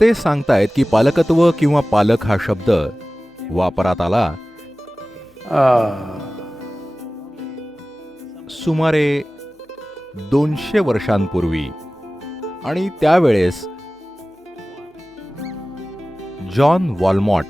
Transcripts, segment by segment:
ते सांगतायत की पालकत्व किंवा पालक हा शब्द वापरात आला. सुमारे दोनशे वर्षांपूर्वी आणि त्यावेळेस जॉन वॉलमॉट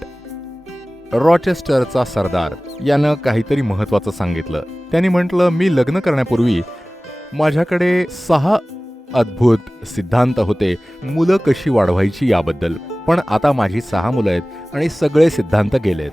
रॉचेस्टरचा सरदार यानं काहीतरी महत्वाचं सांगितलं. त्यांनी म्हटलं मी लग्न करण्यापूर्वी माझ्याकडे सहा अद्भुत सिद्धांत होते. मुलं कशी वाढवायची याबद्दल. पण आता माझी सहा मुलं आहेत आणि सगळे सिद्धांत गेलेत.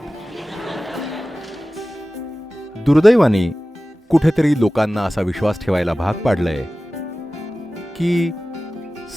दुर्दैवाने कुठेतरी लोकांना असा विश्वास ठेवायला भाग पाडलंय की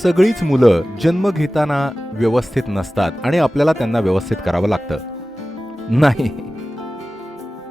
सगळीच मुलं जन्म घेताना व्यवस्थित नसतात आणि आपल्याला त्यांना व्यवस्थित करावं लागतं. नाही.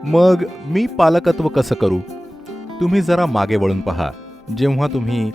मग मी पालकत्व कसं करू? तुम्ही जरा मागे वळून पहा. जेव्हा तुम्ही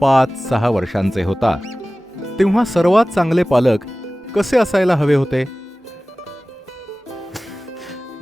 पाच सहा वर्षांचे होता. तेव्हा सर्वात चांगले पालक कसे असायला हवे होते?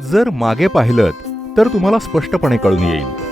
जर मागे पाहिलं तर तुम्हाला स्पष्टपणे कळून येईल.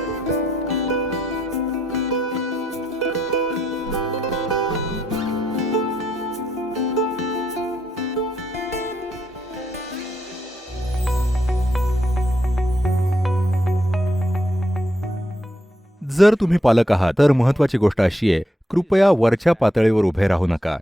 जर तुम्ही पालक आहात तर महत्वाची गोष्ट अशी आहे कृपया वरच्या पातळीवर उभे राहू नका.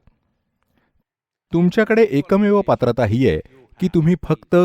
तुमच्याकडे एकमेव पात्रता ही आहे की तुम्ही फक्त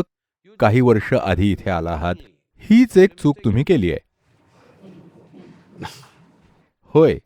काही वर्ष आधी इथे आला आहात. हीच एक चूक तुम्ही केली आहे. होय.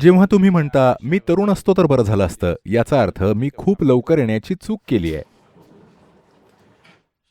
जेव्हा तुम्ही म्हणता मी तरुण असतो तर बरं झालं असतं याचा अर्थ मी खूप लवकर येण्याची चूक केली आहे.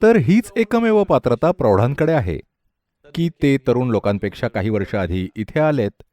तर हीच एकमेव पात्रता प्रौढांकडे आहे. की ते तरुण लोकांपेक्षा काही वर्ष आधी इथे आलेत?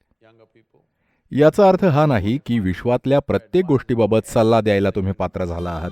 याचा अर्थ हा नाही की विश्वातल्या प्रत्येक गोष्टीबाबत सल्ला द्यायला तुम्ही पात्र झाला आहात.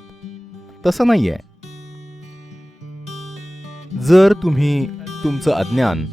तसं नाहीये. जर तुम्ही तुमचं अज्ञान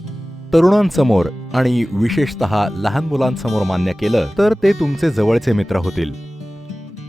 तरुणांसमोर आणि विशेषत लहान मुलांसमोर मान्य केलं तर ते तुमचे जवळचे मित्र होतील.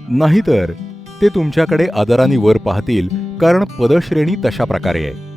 नाहीतर ते तुमच्याकडे आदराने वर पाहतील कारण पदश्रेणी तशा प्रकारे आहे.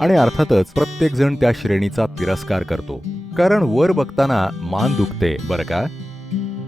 आणि अर्थातच प्रत्येक जण त्या श्रेणीचा तिरस्कार करतो. कारण वर बघताना मान दुखते बरं का?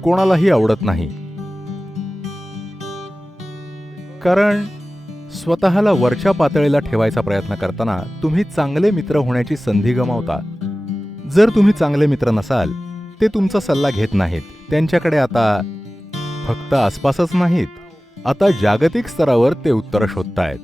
कोणालाही आवडत नाही. कारण स्वतःला वरच्या पातळीला ठेवायचा प्रयत्न करताना तुम्ही चांगले मित्र होण्याची संधी गमावता. जर तुम्ही चांगले मित्र नसाल ते तुमचा सल्ला घेत नाहीत. त्यांच्याकडे आता फक्त आसपासच नाहीत. आता जागतिक स्तरावर ते उत्तर शोधतायत.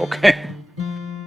Okay.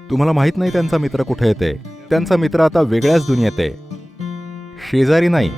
तुम्हाला माहीत नाही त्यांचा मित्र कुठे येते. त्यांचा मित्र आता वेगळ्याच दुनियेत आहे. शेजारी नाही.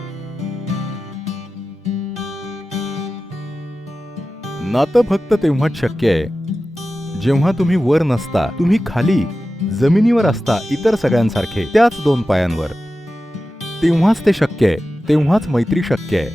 नातं फक्त तेव्हाच शक्य आहे जेव्हा तुम्ही वर नसता. तुम्ही खाली जमिनीवर असता इतर सगळ्यांसारखे त्याच दोन पायांवर. तेव्हाच ते शक्य आहे तेव्हाच मैत्री शक्य आहे.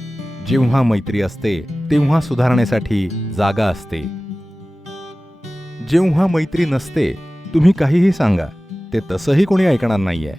जेव्हा मैत्री असते तेव्हा सुधारण्यासाठी जागा असते. जेव्हा मैत्री नसते तुम्ही काहीही सांगा ते तसंही कोणी ऐकणार नाहीये.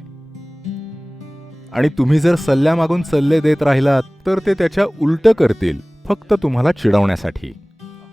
आणि तुम्ही जर सल्ल्या मागून सल्ले देत राहिलात तर ते त्याच्या उलट करतील फक्त तुम्हाला चिडवण्यासाठी.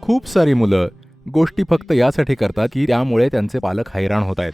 खूप सारी मुलं गोष्टी फक्त यासाठी करतात की त्यामुळे त्यांचे पालक हैराण होत आहेत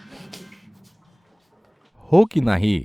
हो की नाही?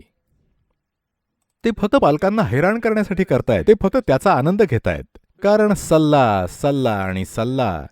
ते फक्त पालकांना हैराण करण्यासाठी करतायत ते फक्त त्याचा आनंद घेतायत. कारण सल्ला सल्ला आणि सल्ला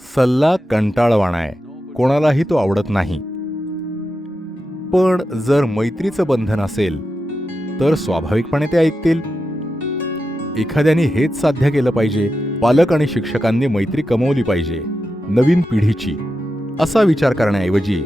सल्ला कंटाळवाणा आहे. कोणालाही तो आवडत नाही. पण जर मैत्रीचं बंधन असेल तर स्वाभाविकपणे ते ऐकतील. एखाद्याने हेच साध्य केलं पाहिजे पालक आणि शिक्षकांनी मैत्री कमवली पाहिजे नवीन पिढीची. असा विचार करण्याऐवजी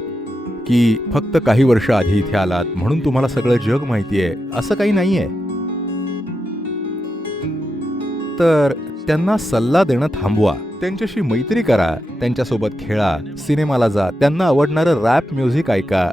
की फक्त काही वर्ष आधी इथे आलात म्हणून तुम्हाला सगळं जग माहिती आहे असं काही नाहीये तर त्यांना सल्ला देणं थांबवा. त्यांच्याशी मैत्री करा त्यांच्यासोबत खेळा सिनेमाला जा त्यांना आवडणारं रॅप म्युझिक ऐका.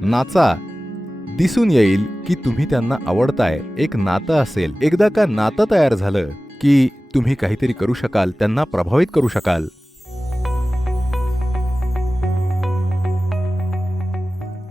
नाचा. दिसून येईल की तुम्ही त्यांना आवडताय एक नातं असेल. एकदा का नातं तयार झालं की तुम्ही काहीतरी करू शकाल त्यांना प्रभावित करू शकाल.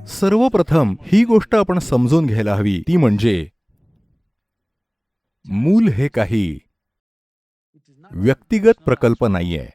सर्वप्रथम ही गोष्ट आपण समजून घ्यायला हवी ती म्हणजे मूल हे काही. व्यक्तिगत प्रकल्प नाहीये.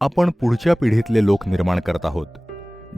आपण पुढच्या पिढीतले लोक निर्माण करत आहोत.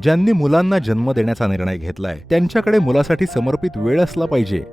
ज्यांनी मुलांना जन्म देण्याचा निर्णय घेतलाय त्यांच्याकडे मुलासाठी समर्पित वेळ असला पाहिजे.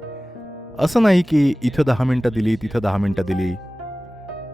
असं नाही की इथं दहा मिनिटं दिली तिथं दहा मिनिटं दिली.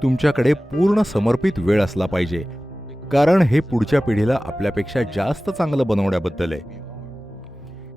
तुमच्याकडे पूर्ण समर्पित वेळ असला पाहिजे. कारण हे पुढच्या पिढीला आपल्यापेक्षा जास्त चांगलं बनवण्याबद्दल आहे.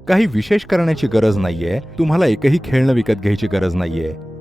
काही विशेष करण्याची गरज नाहीये. तुम्हाला एकही खेळणं विकत घ्यायची गरज नाहीये.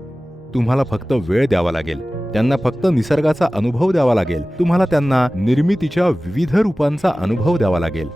तुम्हाला फक्त वेळ द्यावा लागेल. त्यांना फक्त निसर्गाचा अनुभव द्यावा लागेल. तुम्हाला त्यांना निर्मितीच्या विविध रूपांचा अनुभव द्यावा लागेल.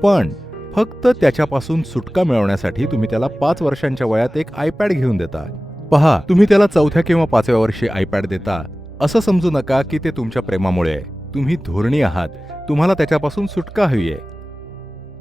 पण फक्त त्याच्यापासून सुटका मिळवण्यासाठी तुम्ही त्याला पाच वर्षांच्या वयात एक आयपॅड घेऊन देता. पहा तुम्ही त्याला चौथ्या किंवा पाचव्या वर्षी आयपॅड देता. असं समजू नका की ते तुमच्या प्रेमामुळे आहे. तुम्ही धोरणी आहात. तुम्हाला त्याच्यापासून सुटका हवी आहे.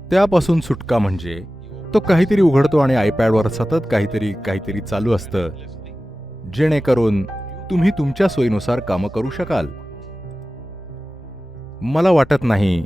त्यापासून सुटका म्हणजे तो काहीतरी उघडतो आणि आयपॅडवर सतत काहीतरी काहीतरी चालू असतं. जेणेकरून तुम्ही तुमच्या सोयीनुसार कामं करू शकाल. मला वाटत नाही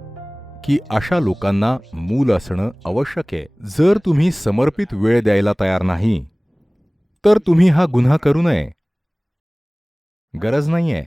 की अशा लोकांना मूल असणं आवश्यक आहे. जर तुम्ही समर्पित वेळ द्यायला तयार नाही तर तुम्ही हा गुन्हा करू नये. गरज नाहीये.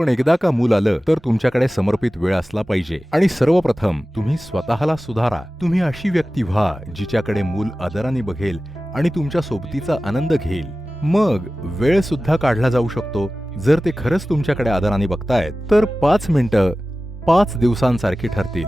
पण एकदा का मूल आलं तर तुमच्याकडे समर्पित वेळ असला पाहिजे. आणि सर्वप्रथम तुम्ही स्वतःला सुधारा. तुम्ही अशी व्यक्ती व्हा जिच्याकडे मूल आदराने बघेल आणि तुमच्या सोबतीचा आनंद घेईल. मग वेळ सुद्धा काढला जाऊ शकतो. जर ते खरंच तुमच्याकडे आदराने बघतायत तर पाच मिनिटं पाच दिवसांसारखी ठरतील.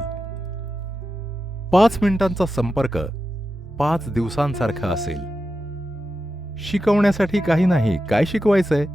पाच मिनिटांचा संपर्क पाच दिवसांसारखा असेल. शिकवण्यासाठी काही नाही. काय शिकवायचंय?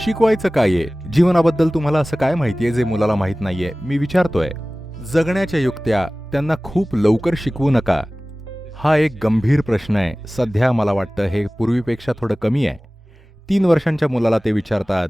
शिकवायचं काय आहे? जीवनाबद्दल तुम्हाला असं काय माहिती आहे जे मुलाला माहीत नाहीये? मी विचारतोय. जगण्याच्या युक्त्या त्यांना खूप लवकर शिकवू नका. हा एक गंभीर प्रश्न आहे. सध्या मला वाटतं हे पूर्वीपेक्षा थोडं कमी आहे. तीन वर्षांच्या मुलाला ते विचारतात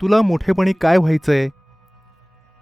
तुला मोठेपणी काय व्हायचंय?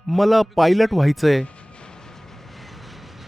मला पायलट व्हायचंय.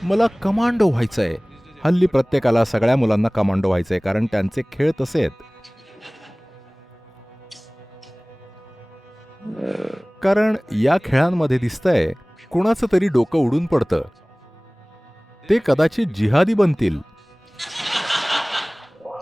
मला कमांडो व्हायचंय. हल्ली प्रत्येकाला सगळ्या मुलांना कमांडो व्हायचंय कारण त्यांचे खेळ तसे आहेत. कारण या खेळांमध्ये दिसतंय कुणाचं तरी डोकं उडून पडतं. ते कदाचित जिहादी बनतील.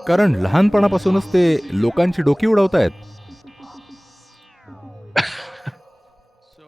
कारण लहानपणापासूनच ते लोकांची डोकी उडवतायत.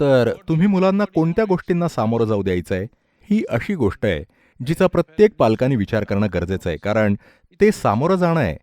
तर तुम्ही मुलांना कोणत्या गोष्टींना सामोरं जाऊ द्यायचंय? ही अशी गोष्ट आहे जिचा प्रत्येक पालकाने विचार करणं गरजेचं आहे कारण ते सामोरं जाणं आहे.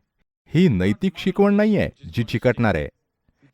ही नैतिक शिकवण नाहीये जी चिकटणार आहे.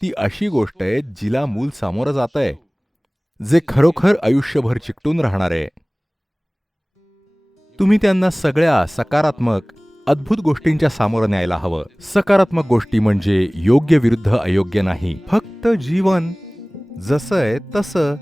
ती अशी गोष्ट आहे जिला मूल सामोरं जात आहे जे खरोखर आयुष्यभर चिकटून राहणार आहे. तुम्ही त्यांना सगळ्या सकारात्मक अद्भुत गोष्टींच्या सामोरं न्यायला हवं. सकारात्मक गोष्टी म्हणजे योग्य विरुद्ध अयोग्य नाही. फक्त जीवन जसं आहे तसं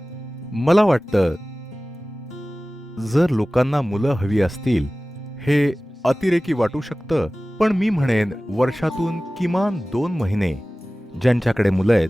मला वाटतं जर लोकांना मुलं हवी असतील हे अतिरेकी वाटू शकतं. पण मी म्हणेन वर्षातून किमान दोन महिने ज्यांच्याकडे मुलं आहेत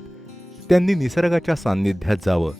त्यांनी निसर्गाच्या सान्निध्यात जावं.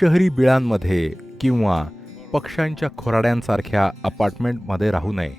शहरी बिळांमध्ये किंवा पक्ष्यांच्या खोराड्यांसारख्या अपार्टमेंटमध्ये राहू नये.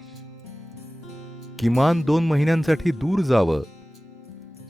किमान दोन महिन्यांसाठी दूर जावं.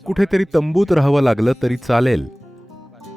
कुठेतरी तंबूत राहावं लागलं तरी चालेल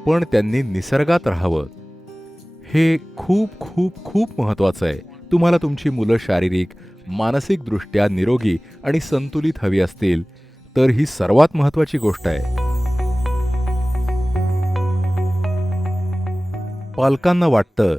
पण त्यांनी निसर्गात राहावं. हे खूप खूप खूप महत्त्वाचं आहे. तुम्हाला तुमची मुलं शारीरिक मानसिकदृष्ट्या निरोगी आणि संतुलित हवी असतील तर ही सर्वात महत्वाची गोष्ट आहे. पालकांना वाटतं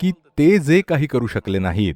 की ते जे काही करू शकले नाहीत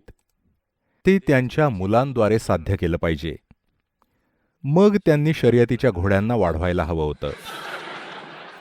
ते त्यांच्या मुलांद्वारे साध्य केलं पाहिजे. मग त्यांनी शर्यतीच्या घोड्यांना वाढवायला हवं होतं.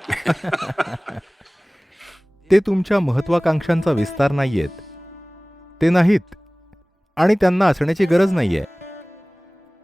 ते तुमच्या महत्वाकांक्षांचा विस्तार नाहीयेत. ते नाहीत आणि त्यांना असण्याची गरज नाहीये.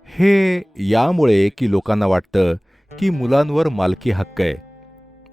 हे यामुळे की लोकांना वाटतं की मुलांवर मालकी हक्क आहे.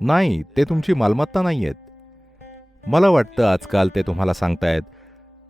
नाही ते तुमची मालमत्ता नाही आहेत मला वाटतं आजकाल ते तुम्हाला सांगतायत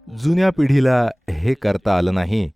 जुन्या पिढीला हे करता आलं नाही.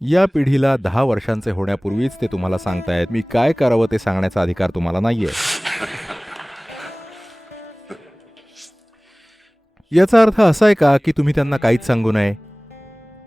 या पिढीला दहा वर्षांचे होण्यापूर्वीच ते तुम्हाला सांगतायत मी काय करावं ते सांगण्याचा अधिकार तुम्हाला नाहीये. याचा अर्थ असा आहे का की तुम्ही त्यांना काहीच सांगू नये?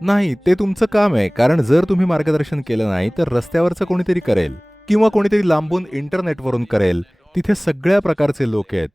नाही ते तुमचं काम आहे. कारण जर तुम्ही मार्गदर्शन केलं नाही तर रस्त्यावरचं कोणीतरी करेल. किंवा कोणीतरी लांबून इंटरनेटवरून करेल. तिथे सगळ्या प्रकारचे लोक आहेत.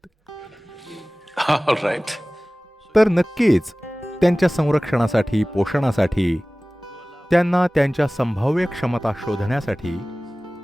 Right. तर नक्कीच त्यांच्या संरक्षणासाठी पोषणासाठी त्यांना त्यांच्या संभाव्य क्षमता शोधण्यासाठी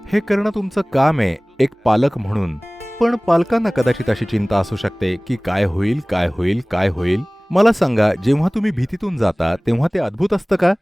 हे करणं तुमचं काम आहे एक पालक म्हणून. पण पालकांना कदाचित अशी चिंता असू शकते की काय होईल काय होईल काय होईल? मला सांगा जेव्हा तुम्ही भीतीतून जाता तेव्हा ते अद्भुत असतं का?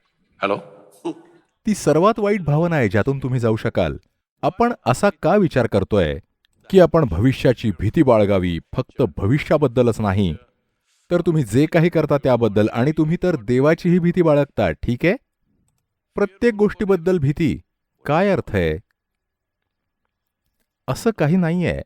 Hello? ती सर्वात वाईट भावना आहे ज्यातून तुम्ही जाऊ शकाल. आपण असा का विचार करतोय? की आपण भविष्याची भीती बाळगावी फक्त भविष्याबद्दलच नाही. तर तुम्ही जे काही करता त्याबद्दल आणि तुम्ही तर देवाचीही भीती बाळगता ठीक आहे? प्रत्येक गोष्टीबद्दल भीती काय अर्थ आहे? असं काही नाहीये.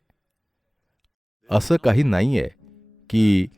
असं काही नाहीये की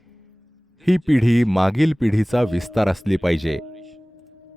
ही पिढी मागील पिढीचा विस्तार असली पाहिजे.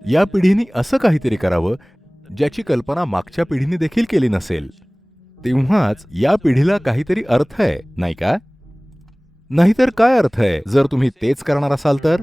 या पिढीने असं काहीतरी करावं ज्याची कल्पना मागच्या पिढीने देखील केली नसेल. तेव्हाच या पिढीला काहीतरी अर्थ आहे नाही का? नाहीतर काय अर्थ आहे जर तुम्ही तेच करणार असाल तर?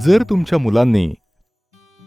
जर तुमच्या मुलांनी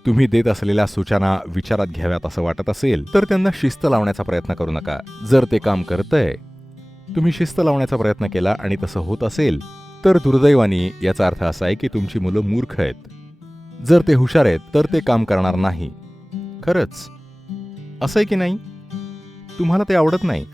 तुम्ही देत असलेल्या सूचना विचारात घ्याव्यात असं वाटत असेल तर त्यांना शिस्त लावण्याचा प्रयत्न करू नका. जर ते काम करतंय तुम्ही शिस्त लावण्याचा प्रयत्न केला आणि तसं होत असेल तर दुर्दैवानी याचा अर्थ असा आहे की तुमची मुलं मूर्ख आहेत. जर ते हुशार आहेत तर ते काम करणार नाही. खरंच? असं आहे की नाही? तुम्हाला ते आवडत नाही?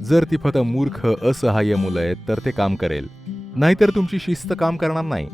जर ती फक्त मूर्ख असहाय्य मुलं आहेत तर ते काम करेल. नाहीतर तुमची शिस्त काम करणार नाही.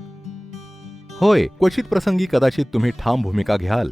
होय क्वचित प्रसंगी कदाचित तुम्ही ठाम भूमिका घ्याल.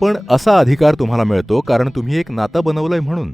पण असा अधिकार तुम्हाला मिळतो कारण तुम्ही एक नातं बनवलंय म्हणून.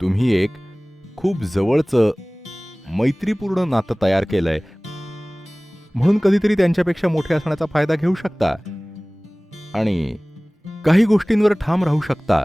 तुम्ही एक खूप जवळचं मैत्रीपूर्ण नातं तयार केलंय. म्हणून कधीतरी त्यांच्यापेक्षा मोठे असण्याचा फायदा घेऊ शकता. आणि काही गोष्टींवर ठाम राहू शकता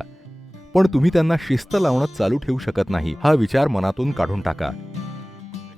पण तुम्ही त्यांना शिस्त लावणं चालू ठेवू शकत नाही हा विचार मनातून काढून टाका.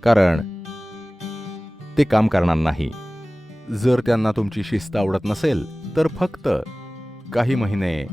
कारण ते काम करणार नाही. जर त्यांना तुमची शिस्त आवडत नसेल तर फक्त काही महिने.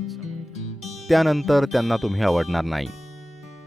त्यानंतर त्यांना तुम्ही आवडणार नाही.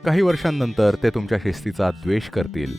काही वर्षांनंतर ते तुमच्या शिस्तीचा द्वेष करतील.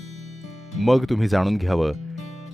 मग तुम्ही जाणून घ्यावं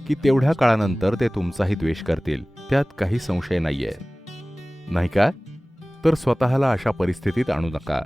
की तेवढ्या काळानंतर ते तुमचाही द्वेष करतील. त्यात काही संशय नाहीये. नाही का? तर स्वतःला अशा परिस्थितीत आणू नका.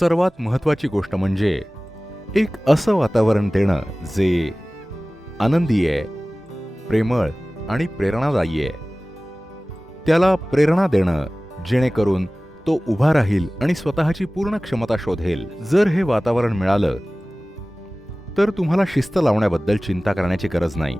सर्वात महत्वाची गोष्ट म्हणजे एक असं वातावरण देणं जे आनंदी आहे प्रेमळ आणि प्रेरणादायी आहे. त्याला प्रेरणा देणं जेणेकरून तो उभा राहील आणि स्वतःची पूर्ण क्षमता शोधेल. जर हे वातावरण मिळालं तर तुम्हाला शिस्त लावण्याबद्दल चिंता करण्याची गरज नाही.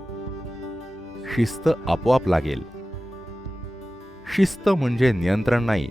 शिस्त आपोआप लागेल. शिस्त म्हणजे नियंत्रण नाही.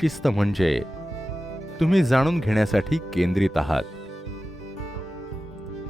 शिस्त म्हणजे तुम्ही जाणून घेण्यासाठी केंद्रित आहात.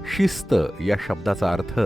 शिस्त या शब्दाचा अर्थ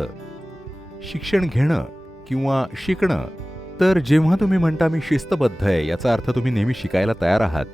शिक्षण घेणं किंवा शिकणं. तर जेव्हा तुम्ही म्हणता मी शिस्तबद्ध आहे याचा अर्थ तुम्ही नेहमी शिकायला तयार आहात.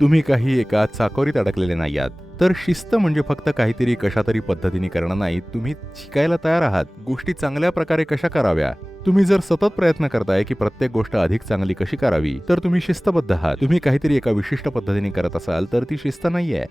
तुम्ही काही एका चाकोरीत अडकलेले नाही आहात. तर शिस्त म्हणजे फक्त काहीतरी कशातरी पद्धतीने करणं नाही. तुम्ही शिकायला तयार आहात. गोष्टी चांगल्या प्रकारे कशा कराव्या? तुम्ही जर सतत प्रयत्न करताय की प्रत्येक गोष्ट अधिक चांगली कशी करावी तर तुम्ही शिस्तबद्ध आहात. तुम्ही काहीतरी एका विशिष्ट पद्धतीने करत असाल तर ती शिस्त नाहीये.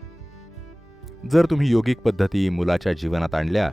जर तुम्ही योगिक पद्धती मुलाच्या जीवनात आणल्या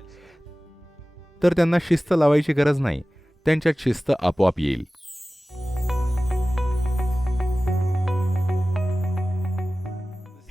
तर त्यांना शिस्त लावायची गरज नाही. त्यांच्यात शिस्त आपोआप येईल.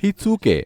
ही चूक आहे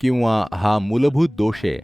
किंवा हा मूलभूत दोष आहे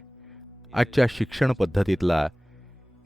आजच्या शिक्षण पद्धतीतला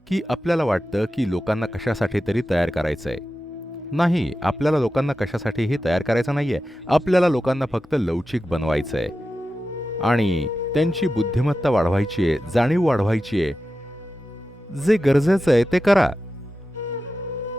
की आपल्याला वाटतं की लोकांना कशासाठी तरी तयार करायचं आहे नाही आपल्याला लोकांना कशासाठीही तयार करायचं नाहीये. आपल्याला लोकांना फक्त लवचिक बनवायचं आहे आणि त्यांची बुद्धिमत्ता वाढवायची आहे जाणीव वाढवायची आहे. जे गरजेचं आहे ते करा.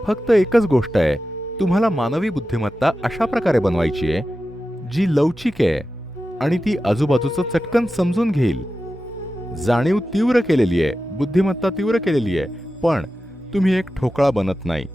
फक्त एकच गोष्ट आहे तुम्हाला मानवी बुद्धिमत्ता अशा प्रकारे बनवायची आहे जी लवचिक आहे आणि ती आजूबाजूचं चटकन समजून घेईल. जाणीव तीव्र केलेली आहे बुद्धिमत्ता तीव्र केलेली आहे पण तुम्ही एक ठोकळा बनत नाही.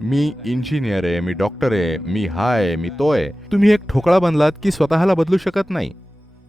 मी इंजिनियर आहे मी डॉक्टर आहे मी हा आहे मी तो आहे. तुम्ही एक ठोकळा बनलात की स्वतःला बदलू शकत नाही.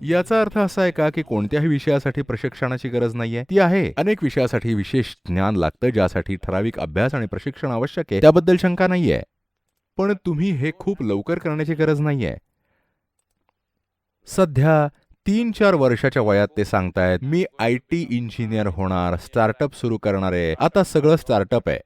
याचा अर्थ असा आहे का की कोणत्याही विषयासाठी प्रशिक्षणाची गरज नाहीये? ती आहे. अनेक विषयासाठी विशेष ज्ञान लागतं ज्यासाठी ठराविक अभ्यास आणि प्रशिक्षण आवश्यक आहे. त्याबद्दल शंका नाहीये. पण तुम्ही हे खूप लवकर करण्याची गरज नाहीये. सध्या तीन चार वर्षाच्या वयात ते सांगतायत मी आय टी इंजिनियर होणार स्टार्टअप सुरू करणार आहे. आता सगळं स्टार्टअप आहे.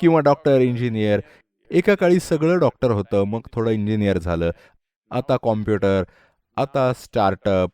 किंवा डॉक्टर इंजिनियर. एका काळी सगळं डॉक्टर होतं मग थोडं इंजिनियर झालं. आता कॉम्प्युटर आता स्टार्टअप.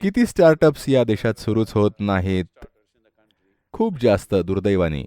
किती स्टार्टअप्स या देशात सुरूच होत नाहीत? खूप जास्त दुर्दैवाने.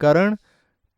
कारण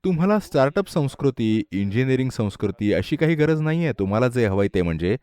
तुम्हाला स्टार्टअप संस्कृती इंजिनिअरिंग संस्कृती अशी काही गरज नाही आहे तुम्हाला जे हवंय ते म्हणजे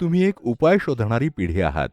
तुम्ही एक उपाय शोधणारी पिढी आहात.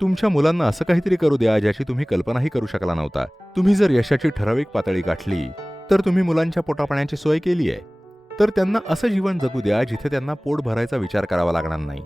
तुमच्या मुलांना असं काहीतरी करू द्या ज्याची तुम्ही कल्पनाही करू शकला नव्हता. तुम्ही जर यशाची ठराविक पातळी गाठली तर तुम्ही मुलांच्या पोटापाण्याची सोय केली आहे तर त्यांना असं जीवन जगू द्या जिथे त्यांना पोट भरायचा विचार करावा लागणार नाही.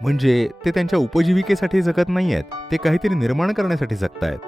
म्हणजे ते त्यांच्या उपजीविकेसाठी जगत नाही आहेत ते काहीतरी निर्माण करण्यासाठी जगतायत.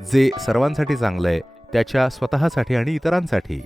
जे सर्वांसाठी चांगलं आहे त्याच्या स्वतःसाठी आणि इतरांसाठी.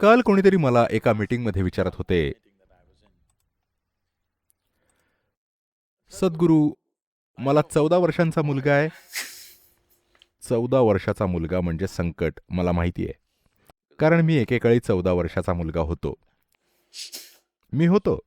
काल कोणीतरी मला एका मीटिंगमध्ये विचारत होते. सद्गुरू मला चौदा वर्षांचा मुलगा आहे. चौदा वर्षाचा मुलगा म्हणजे संकट मला माहिती आहे. कारण मी एकेकाळी चौदा वर्षाचा मुलगा होतो. मी होतो.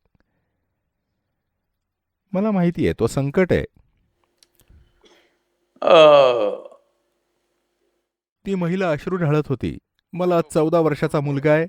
मला माहिती आहे तो संकट आहे. ती महिला अश्रू ढाळत होती. मला चौदा वर्षाचा मुलगा आहे.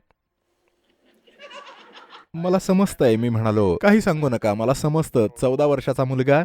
मला समजतंय मी म्हणालो. काही सांगू नका मला समजतं. चौदा वर्षाचा मुलगा.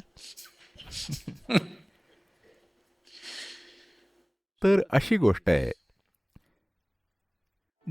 तर अशी गोष्ट आहे.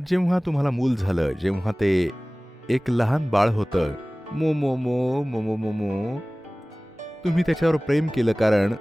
जेव्हा तुम्हाला मूल झालं जेव्हा ते एक लहान बाळ होतं मो मो मो मो मो मो मो तुम्ही त्याच्यावर प्रेम केलं कारण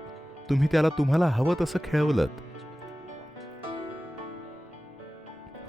तुम्ही त्याला तुम्हाला हवं तसं खेळवलं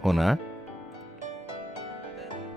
हो ना?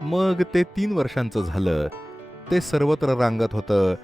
मग ते तीन वर्षांचं झालं. ते सर्वत्र रांगत होतं.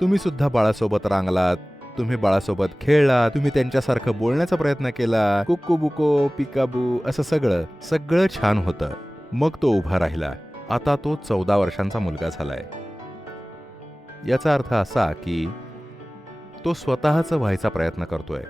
तुम्ही सुद्धा बाळासोबत रांगलात. तुम्ही बाळासोबत खेळला तुम्ही त्यांच्यासारखं बोलण्याचा प्रयत्न केला कुक्कू बुको पिकाबू असं सगळं सगळं छान होतं. मग तो उभा राहिला. आता तो चौदा वर्षांचा मुलगा झालाय. याचा अर्थ असा की तो स्वतःच व्हायचा प्रयत्न करतोय.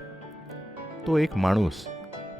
तो एक माणूस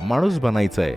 माणूस बनायचा आहे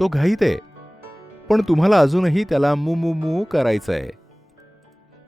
तो घाईत आहे. पण तुम्हाला अजूनही त्याला मू मू मू करायचं आहे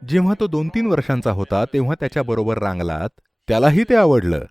जेव्हा तो दोन तीन वर्षांचा होता तेव्हा त्याच्याबरोबर रांगलात त्यालाही ते आवडलं.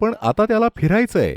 पण आता त्याला फिरायचंय.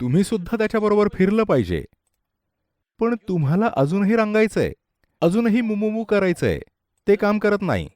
तुम्ही सुद्धा त्याच्याबरोबर फिरलं पाहिजे. पण तुम्हाला अजूनही रांगायचंय. अजूनही मुमुमू करायचंय. ते काम करत नाही.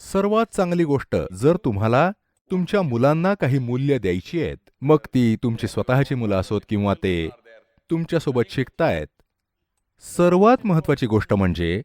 सर्वात चांगली गोष्ट जर तुम्हाला तुमच्या मुलांना काही मूल्य द्यायची आहेत मग ती तुमची स्वतःची मुलं असोत किंवा ते तुमच्यासोबत शिकतायत. सर्वात महत्वाची गोष्ट म्हणजे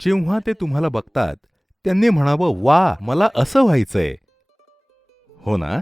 जेव्हा ते तुम्हाला बघतात त्यांनी म्हणावं वा मला असं व्हायचंय. हो ना?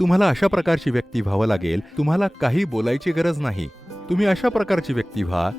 तुम्हाला अशा प्रकारची व्यक्ती व्हावं लागेल. तुम्हाला काही बोलायची गरज नाही. तुम्ही अशा प्रकारची व्यक्ती व्हा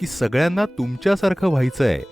की सगळ्यांना तुमच्यासारखं व्हायचंय.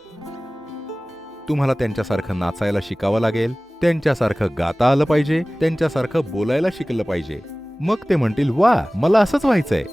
तुम्हाला त्यांच्यासारखं नाचायला शिकावं लागेल. त्यांच्यासारखं गाता आलं पाहिजे. त्यांच्यासारखं बोलायला शिकलं पाहिजे. मग ते म्हणतील वा मला असंच व्हायचंय.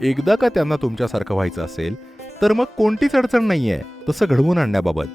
एकदा का त्यांना तुमच्यासारखं व्हायचं असेल तर मग कोणतीच अडचण नाहीये. तसं घडवून आणण्याबाबत.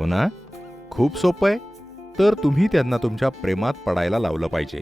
हो ना? खूप सोपं आहे. तर तुम्ही त्यांना तुमच्या प्रेमात पडायला लावलं पाहिजे.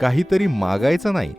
काहीतरी मागायचं नाही.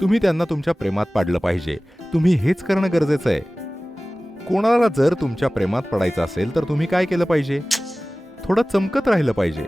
तुम्ही त्यांना तुमच्या प्रेमात पाडलं पाहिजे. तुम्ही हेच करणं गरजेचं आहे. कोणाला जर तुमच्या प्रेमात पडायचं असेल तर तुम्ही काय केलं पाहिजे? थोडं चमकत राहिलं पाहिजे?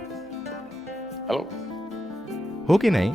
हो की नाही?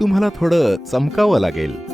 तुम्हाला थोडं चमकावं लागेल.